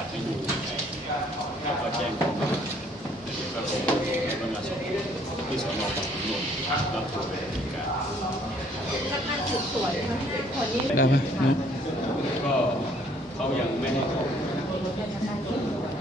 จับให้ดูแล้วก็แจ้งข้อหาแล้วเดี๋ยวก็คงต้องมาสอบที่สนของนนท์รับตัวไปดำเนินการพนักงานสืบสวนคนนี้ได้ไหมนะก็เขายังไม่ให้ข้อมูลเป็นการสืบสวน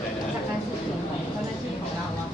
เลยนะจากฮะการสืบสวนของเจ้าหน้าที่ของเราอะ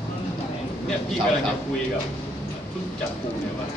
เนี่ยพี่กำลังจะคุยกับชุดจับกลุ่มเนี่ยว่า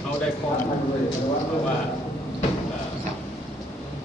เขาได้ข้อมูลว่าเอ่อ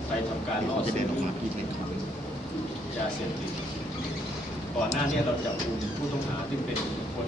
ไปทำการล่อซื้อ ยาเสพติดก่อนหน้าเนี้เราจับกลุ่มผู้ต้องหาที่เป็นคน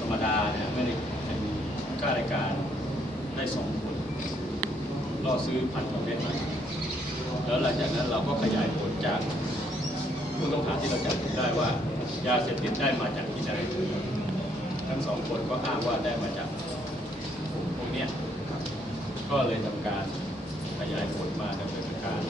ธรรมดาเนี่ยไม่ได้เป็นข้าราชการได้สองคนล่อซื้อพันประเภทมาแล้วหลังจากนั้นเราก็ขยายผลจากผู้ต้องหาที่เราจับได้ว่ายาเสพติดได้มาจากที่ใดทั้งสองคนก็อ้างว่าได้มาจากกลุ่มพวกนี้ก็เลยทำการขยายผลมาดำเนินการ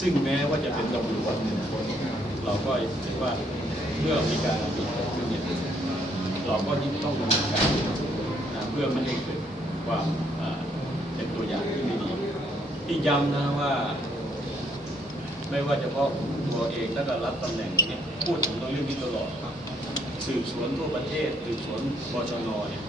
ซึ่งแม้ว่าจะเป็นตำรวจหนึ่งคนเราก็ถือว่าเมื่อมีการผิดเกิดขึ้นเนี่ยเราก็ยิ่งต้องดำเนินการนะเพื่อไม่ให้เกิดความเอ่อเป็นตัวอย่างที่ไม่ดีที่ย้ำนะว่า ไม่ว่าเฉพาะตัวเองแล้วก็รับตำแหน่งเนี่ยพูดถึงเรื่องนี้ตลอดสืบสวนทั่วประเทศสืบสวนบชนเนี่ย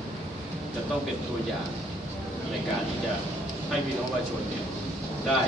จะต้องเป็นตัวอย่างในการที่จะให้พี่น้องประชาชนเนี่ยได้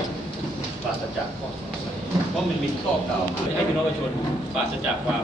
ปราศจากข้อสงสัยเพราะมันมีข้อกล่าวหาให้พี่น้องประชาชนปราศจากความ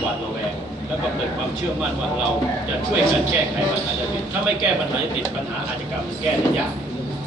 หวาดระแวง แล้วก็เกิดความเชื่อมั่นว่าเราจะช่วยกันแก้ไขปัญหายาเสพติดถ้าไม่แก้ปัญหายาเสพติดปัญหาอาชญากรรมมันแก้ได้ยาก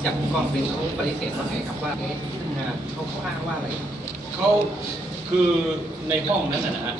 จากกองเป็นเขาปฏิเสธว่าไงครับว่าเอ๊ะที่ทำงานเขาเขาอ้างว่าอะไรเขาคือในห้องนั้นนะนะฮะ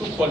ทุกคน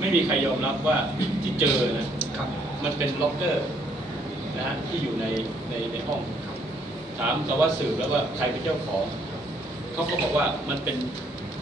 ไม่มีใครยอมรับว่าที่เจอนะครับ มันเป็นล็อกเกอร์นะฮะที่อยู่ในในในห้อง ถามสารวัสดิ์สืบแล้วว่าใครเป็นเจ้าของเขาก็บอกว่ามันเป็น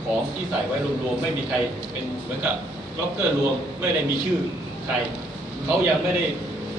ของที่ใส่ไว้รวมๆไม่มีใครเป็นเหมือนกับล็อกเกอร์รวมไม่ได้มีชื่อใครเขายังไม่ได้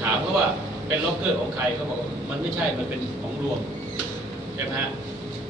ถามเขาว่าเป็นล็อกเกอร์ของใครเขาบอกว่ามันไม่ใช่มันเป็นของรวมใช่ไหมฮะ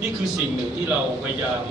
นี่คือสิ่งหนึ่งที่เราพยายาม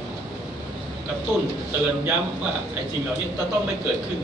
กระตุ้นเตือนย้ำว่าไอ้สิ่งเหล่านี้จะต้องไม่เกิดขึ้น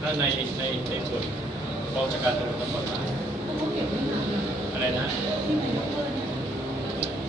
ในในในส่วนกองจัดการตำรวจทั้งหมดอะไรนะ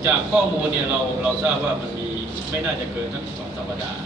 จากข้อมูลเนี่ยเราเราทราบว่ามันมีไม่น่าจะเกินทั้งสองสัปดาห์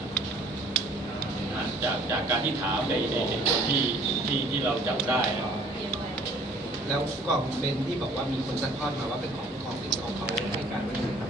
นะจากจากการที่ถามในในในส่วนที่ที่ที่เราจับได้นะแล้วกองเป็นที่บอกว่ามีคนซัดทอดมาว่าเป็นของกองเป็นของเขาให้การไม่ได้ครับ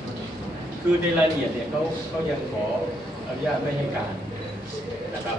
คือในรายละเอียดเนี่ยเขาเขายังขออนุญาตไม่ให้การนะครับ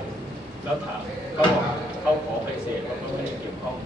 แล้วถามเขาบอกเขาขอปฏิเสธว่าเขาไม่ได้เกี่ยวข้อง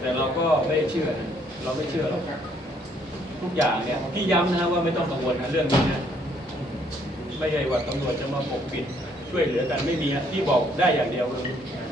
แต่เราก็ไม่ได้เชื่อนะเราไม่เชื่อหรอก ทุกอย่างเนี่ยพี่ย้ำนะว่าไม่ต้องกังวลนะเรื่องนี้นะไม่ใช่ว่าตำรวจจะมาปกปิดช่วยเหลือกันไม่มีนะที่บอกได้อย่างเดียวคือ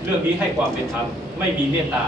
เรื่องนี้ให้ความเป็นธรรมไม่มีเมตตา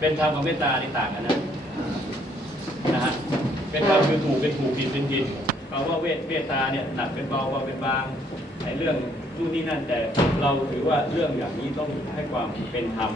เป็นธรรมกับเมตตาในต่างกันนะนะฮะเป็นธรรมคือถูกเป็นถูกผิดเป็นผิดคำว่าเวทเมตตาเนี่ยหนักเป็นเบาเบาเป็นบางไอ้เรื่องนู่นนี่นั่นแต่เราถือว่าเรื่องอย่างนี้ต้องให้ความเป็นธรรม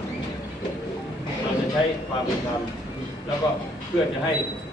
เราจะใช้ความเป็นธรรม แล้วก็เพื่อจะให้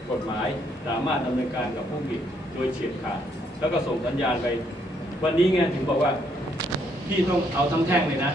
กฎหมายสามารถดำเนินการกับผู้ผิดโดยเฉียบขาด แล้วก็ส่งสัญญาณไป วันนี้ไงถึงบอกว่าพี่ต้องเอาทั้งแท่งเลยนะ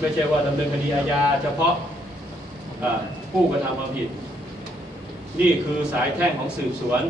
ไม่ใช่ว่าดำเนินคดีอาญาเฉพาะผู้กระทำความผิด นี่คือสายแท่งของสืบสวน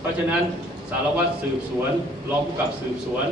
เพราะฉะนั้นสารวัตรสืบสวนรองผู้กับสืบสวน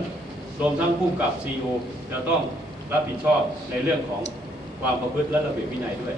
รวมทั้งผู้กำกับซีอจะต้องรับผิดชอบในเรื่องของความประพฤติและระเบียบวินัยด้วย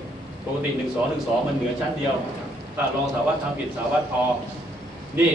ปกติ1 2 1 2มันเหนือชั้นเดียว ถ้ารองสารวัตรทำผิดสารวัตรพอนี่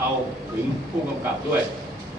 เอาถึงผู้กำกับด้วย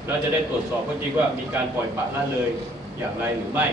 เราจะได้ตรวจสอบข้อจริงว่ามีการปล่อยปละละเลยอย่างไรหรือไม่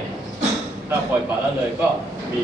ถ้าปล่อยปละละเลยก็มี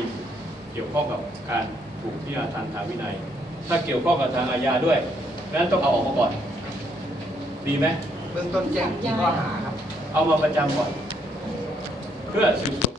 เกี่ยวข้องกับการถูกพิจารณาทางทางวินัย ถ้าเกี่ยวข้องกับทางอาญาด้วยนั้นต้องเอาออกมาก่อน ดีไหมเบื้องต้นแจ้งกี่ข้อหาครับ เอามาประจำก่อน เพื่อสืบสวนข้อเท็จจริง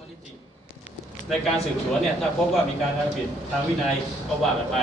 ในการสืบสวนเนี่ยถ้าพบว่ามีการกระทำผิดทางวินัยก็ว่ากันไป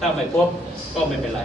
ถ้าไม่พบก็ไม่เป็นไร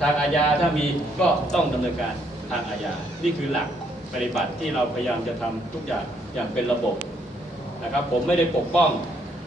ทางอาญาถ้ามีก็ต้องดำเนินการทางอาญา นี่คือหลักปฏิบัติที่เราพยายามจะทำทุกอย่างอย่างเป็นระบบนะครับผมไม่ได้ปกป้อง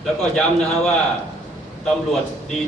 แล้วก็ย้ำนะฮะว่าตำรวจ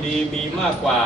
ดีๆ มีมากกว่า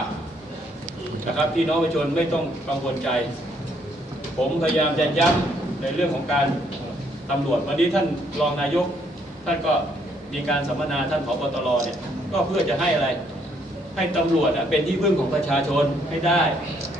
นะครับพี่น้องประชาชนไม่ต้องกังวลใจ ผมพยายามจะย้ำในเรื่องของการตำรวจวันนี้ท่านรองนายกท่านก็ มีการสัมมนาท่านผบตรเนี่ยก็เพื่อจะให้อะไร ให้ตำรวจเป็นที่พึ่งของประชาชนให้ได้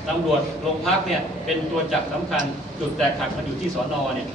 ตำรวจโรงพักเนี่ยเป็นตัวจักรสำคัญจุดแตกหักมันอยู่ที่สอนอเนี่ย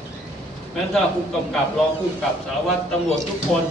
เพราะฉะนั้นถ้าผู้กำกับรองผู้กำกับสารวัตรตำรวจทุกคน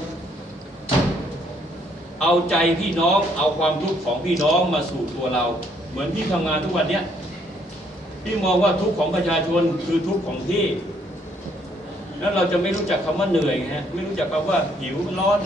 เอาใจพี่น้องเอาความทุกข์ของพี่น้องมาสู่ตัวเรา เหมือนที่ทำงานทุกวันเนี้ยพี่มองว่าทุกข์ของประชาชนคือทุกข์ของพี่ แล้วเราจะไม่รู้จักคำว่าเหนื่อยไงฮะไม่รู้จักคำว่าหิวร้อน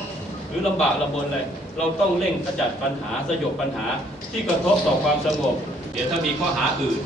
หรือลำบากลำบนเลยเราต้องเร่งขจัดปัญหาสยบปัญหาที่กระทบต่อความสงบ เดี๋ยวถ้ามีข้อหาอื่น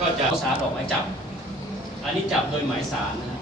ก็จะสารออกหมายจับ อันนี้จับโดยหมายสารนะฮะ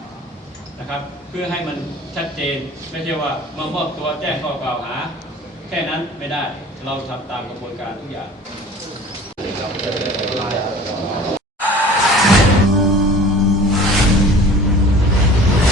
นะครับ เพื่อให้มันชัดเจนไม่ใช่ว่ามามอบตัวแจ้งข้อกล่าวหา แค่นั้นไม่ได้เราทำตามกระบวนการทุกอย่าง